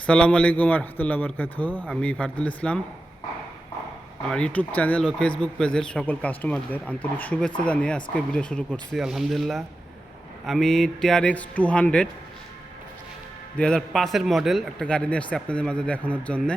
আসসালামু আলাইকুম রহমতুল্লাহ বরকাত আমি ফারদুল ইসলাম। আমার ইউটিউব চ্যানেল ও ফেসবুক পেজের সকল কাস্টমারদের আন্তরিক শুভেচ্ছা জানিয়ে আজকে ভিডিও শুরু করছি, আলহামদুলিল্লাহ। আমি টিআর এক্স টু হান্ড্রেড দুই হাজার পাঁচের মডেল একটা গাড়ি নিয়ে আসছি আপনাদের মাঝে দেখানোর জন্যে।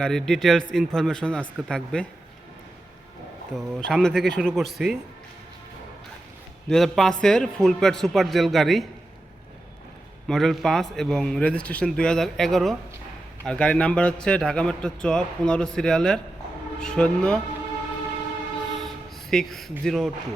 গাড়ির ডিটেলস ইনফরমেশন আজকে থাকবে। তো সামনে থেকে শুরু করছি। দু হাজার পাঁচের ফুল প্যাড সুপার জেল গাড়ি। মডেল পাঁচ এবং রেজিস্ট্রেশন দুই হাজার এগারো। আর গাড়ির নাম্বার হচ্ছে ঢাকা মেট্রো চ পনেরো সিরিয়ালের শূন্য সিক্স জিরো টু।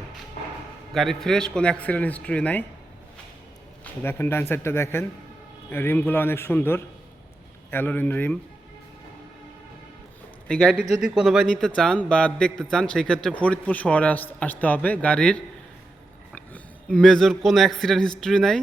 গাড়ি ফ্রেশ, কোনো অ্যাক্সিডেন্ট হিস্ট্রি নাই। তো দেখেন, ডান সাইডটা দেখেন। রিমগুলো অনেক সুন্দর, অ্যালোরিন রিম। এই গাড়িটি যদি কোনো ভাই নিতে চান বা দেখতে চান, সেই ক্ষেত্রে ফরিদপুর শহরে আসতে হবে। গাড়ির মেজর কোনো অ্যাক্সিডেন্ট হিস্ট্রি নাই।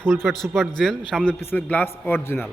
ফুল প্যাড সুপার জেল, সামনে পিছনে গ্লাস অরিজিনাল।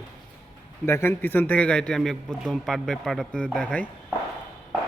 দেখেন, পিছন থেকে গাড়িটি আমি একদম পার্ট বাই পার্ট আপনাদের দেখাই।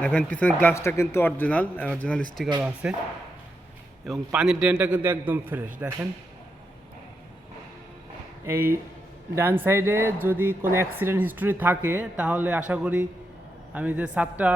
দেখেন, পিছনের গ্লাসটা কিন্তু অরিজিনাল অরিজিনাল স্টিকারও আছে। এবং পানির ড্রেনটা কিন্তু একদম ফ্রেশ দেখেন। এই ডান সাইডে যদি কোনো অ্যাক্সিডেন্ট হিস্টরি থাকে, তাহলে আশা করি আমি যে সাতটা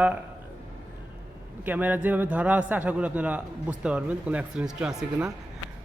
ক্যামেরা যেভাবে ধরা আছে, আশা করি আপনারা বুঝতে পারবেন কোনো অ্যাক্সিডেন্ট হিস্ট্রি আছে কিনা।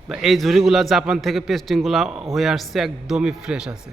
বা এই ঝুড়িগুলো জাপান থেকে পেস্টিংগুলো হয়ে আসছে, একদমই ফ্রেশ আছে।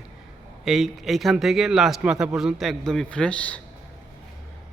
এই, এইখান থেকে লাস্ট মাথা পর্যন্ত একদমই ফ্রেশ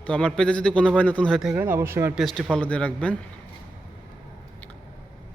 তো আমার পেজে যদি কোনো ভাই নতুন হয়ে থাকেন, অবশ্যই আমার পেজটি ফলো দিয়ে রাখবেন।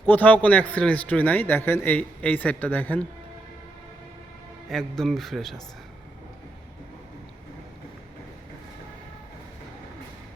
কোথাও কোনো অ্যাক্সিডেন্ট হিস্টরি নাই, দেখেন, এই এই সাইডটা দেখেন। একদমই ফ্রেশ আছে।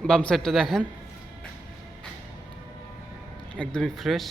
বাম সাইডটা দেখেন। একদমই ফ্রেশ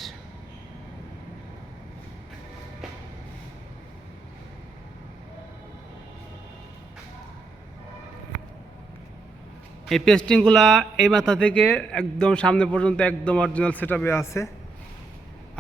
এই পেস্টিংগুলা এই মাথা থেকে একদম সামনে পর্যন্ত একদম অরিজিনাল সেট আছে।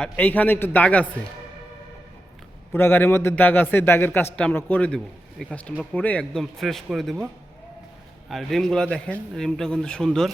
আর এইখানে একটু দাগ আছে। পুরো গাড়ির মধ্যে দাগ আছে দাগের কাজটা আমরা করে দেব। এই কাজটা আমরা করে একদম ফ্রেশ করে দেব। আর রিমগুলো দেখেন, রিমটা কিন্তু সুন্দর।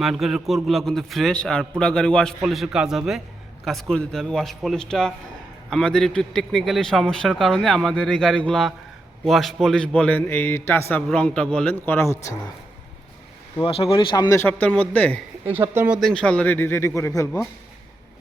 মাঠগাড়ির কোরগুলো কিন্তু ফ্রেশ আর পুরা গাড়ি ওয়াশ পলিশের কাজ হবে, কাজ করে দিতে হবে। ওয়াশ পলিশটা আমাদের একটু টেকনিক্যালি সমস্যার কারণে আমাদের এই গাড়িগুলা ওয়াশ পলিশ বলেন, এই টাচ আপ রংটা বলেন, করা হচ্ছে না। তো আশা করি সামনের সপ্তাহের মধ্যে, এই সপ্তাহের মধ্যে ইনশাল্লাহ রেডি রেডি করে ফেলব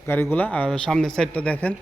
গাড়িগুলা। আর সামনের সাইডটা দেখেন,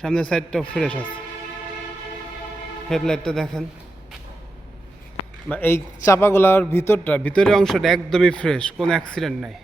সামনের সাইডটাও ফ্রেশ আছে। হেডলাইটটা দেখেন। বা এই চাপাগুলার ভিতরটা ভিতরের অংশটা একদমই ফ্রেশ কোনো অ্যাক্সিডেন্ট নাই।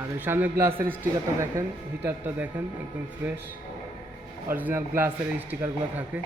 আর এই সামনের গ্লাসের স্টিকারটা দেখেন হিটারটা দেখেন, একদম ফ্রেশ অরিজিনাল গ্লাসের এই স্টিকারগুলো থাকে।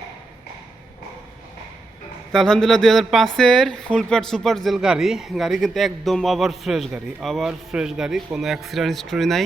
আলহামদুলিল্লাহ দুই হাজার পাঁচের ফুল প্যাড সুপার জেল গাড়ি। গাড়ি কিন্তু একদম ওভার ফ্রেশ গাড়ি। ওভার ফ্রেশ গাড়ি, কোনো অ্যাক্সিডেন্ট হিস্টোরি নাই।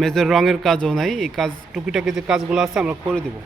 মেজর রঙের কাজও নাই। এই কাজ, টুকিটাকি যে কাজগুলো আছে, আমরা করে দেব।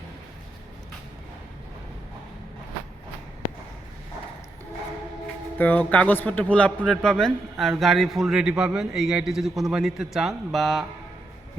তো কাগজপত্র ফুল আপ টু ডেট পাবেন, আর গাড়ি ফুল রেডি পাবেন। এই গাড়িটি যদি কোনো ভাই নিতে চান বা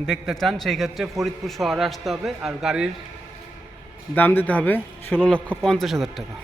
দেখতে চান, সেই ক্ষেত্রে ফরিদপুর শহরে আসতে হবে, আর গাড়ির দাম দিতে হবে ষোলো লক্ষ পঞ্চাশ হাজার টাকা।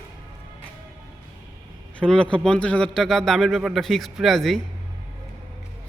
ষোলো লক্ষ পঞ্চাশ হাজার টাকা, দামের ব্যাপারটা ফিক্সড প্রাইজেই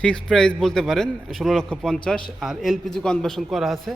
ফিক্সড প্রাইস বলতে পারেন ষোলো লক্ষ পঞ্চাশ, আর এলপিজি কনভার্সন করা আছে,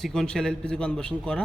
চিকন শেল এলপিজি কনভার্সন করা।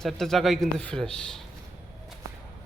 চারটা চাকাই কিন্তু ফ্রেশ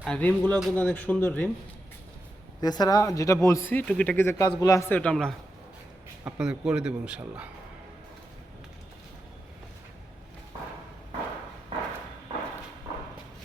আর রিমগুলো কিন্তু অনেক সুন্দর রিম এছাড়া যেটা বলছি, টুকিটাকি যে কাজগুলো আছে, ওটা আমরা আপনাদের করে দেবো ইনশাল্লাহ।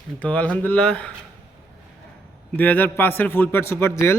তো আলহামদুলিল্লাহ, দুই হাজার পাঁচের ফুল প্যাড সুপার জেল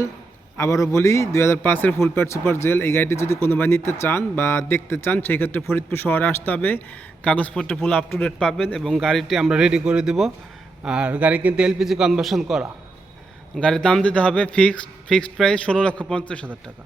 আবারও বলি, দুই হাজার পাঁচের ফুল প্যাড সুপার জেল এই গাড়িটি যদি কোনো নিতে চান বা দেখতে চান সেই ক্ষেত্রে ফরিদপুর শহরে আসতে হবে, কাগজপত্র ফুল আপ টু ডেট পাবেন এবং গাড়িটি আমরা রেডি করে দেব। আর গাড়ি কিন্তু এলপিজি কনভার্সন করা। গাড়ির দাম দিতে হবে ফিক্সড ফিক্সড প্রাইস ষোলো লক্ষ পঞ্চাশ হাজার টাকা।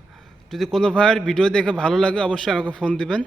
যদি কোনো ভাইয়ের ভিডিও দেখে ভালো লাগে, অবশ্যই আমাকে ফোন দিবেন।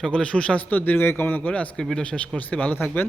সকলে সুস্বাস্থ্য, দীর্ঘায়ু কামনা করে আজকে ভিডিও শেষ করছি। ভালো থাকবেন।